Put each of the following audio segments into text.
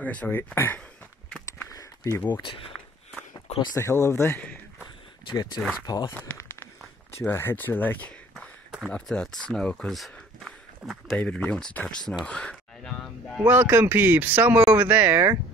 Okay, so we, we walked across the hill over there to get to this path to uh, head to the lake and up to that snow because David really wants to touch snow. Welcome peeps, somewhere over there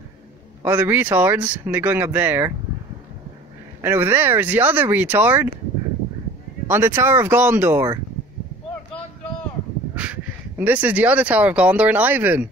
are the retards and they're going up there. And over there is the other retard on the Tower of Gondor. and this is the other Tower of Gondor in Ivan.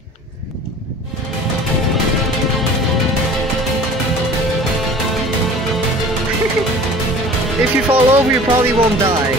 If you fall over, you probably won't die.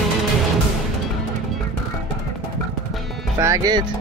Faggot.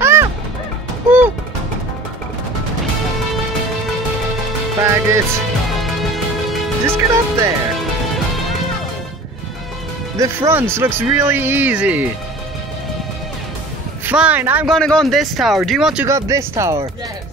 ah! Woo! Faggot. Just get up there. The front looks really easy. Fine, I'm gonna go on this tower. Do you want to go up this tower? Yes.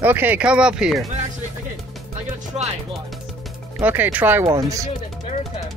Okay, come up here. But actually, okay, I'm gonna try once. Okay, try once. gonna do the fair attempt.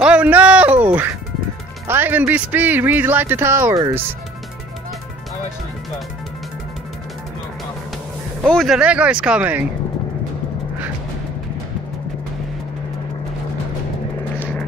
Oh no! Ivan, be speed. We need to light the towers. I'm actually no. No possible. Oh, the Lego is coming.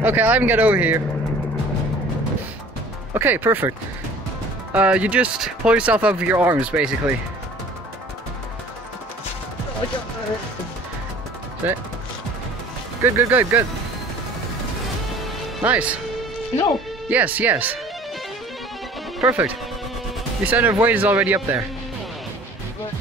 Okay, Ivan, get over here. Okay, perfect. Uh, you just pull yourself up with your arms, basically. That's it. Good, good, good, good. Nice. No. Yes, yes. Perfect. Your center of weight is already up there. But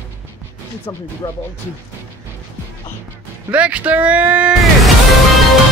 need something to grab onto. Victory!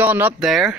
Gone up there.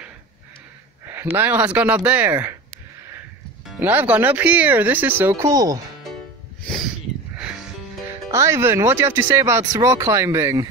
Lionel has gone up there. And I've gone up here. This is so cool. Ivan, what do you have to say about rock climbing?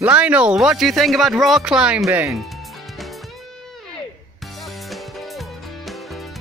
Lionel, what do you think about rock climbing?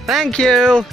Thank you.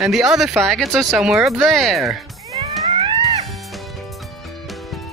And the other faggots are somewhere up there.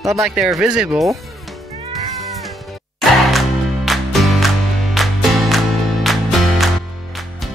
Not like they're visible.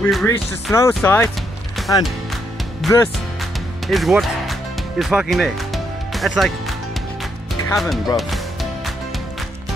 We reached the snow site and this is what is fucking there. It's like cavern, bro.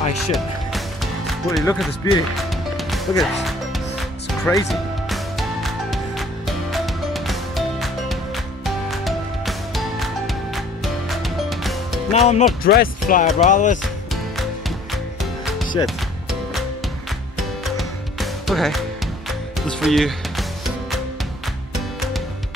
I shit. Holy, look at this beauty. Look at this. It's crazy. Now I'm not dressed, fly brothers. Shit. Okay, this is for you.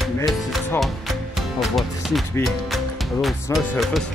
We made it to the top of what seemed to be a little snow surface.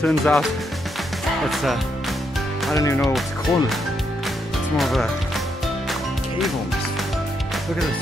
Turns out it's a, I don't even know what to call it. It's more of a cave almost. Look at this.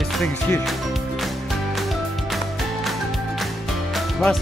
This thing is huge. Mas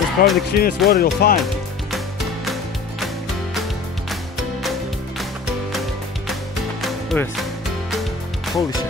it's probably the cleanest water you'll find. Look at this. Holy shit.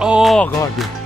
Oh god, dude.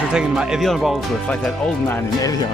Been taking my Evian bottles with like that old man in Evian.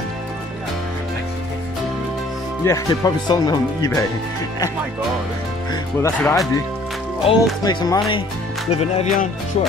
Yeah, they probably sold them on eBay. Oh my god. Well, that's what I do. Old, make some money, live in Evian, sure.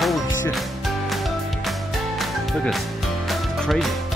Holy shit. Look at this. Crazy.